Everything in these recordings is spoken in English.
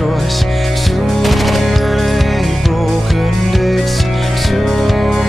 choice. Too many broken dates Too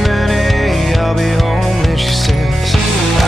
many I'll be home when she says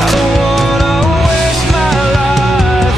I don't wanna waste my life.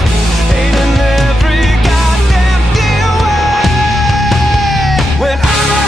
Hating every goddamn When I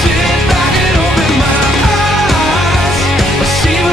sit back and open my eyes. I see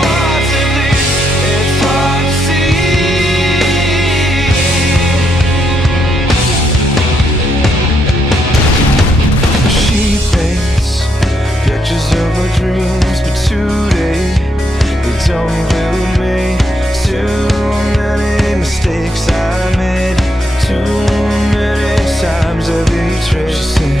She said,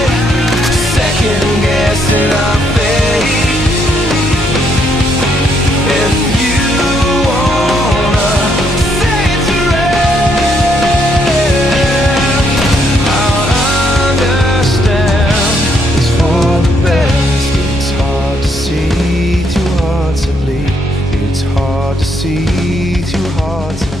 hard to see, through hearts. to